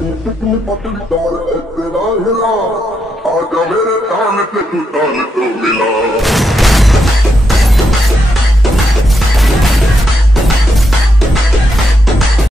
कितनी पतली कमर है तेरा हिला आजा मेरे तान से तू तान तो मिला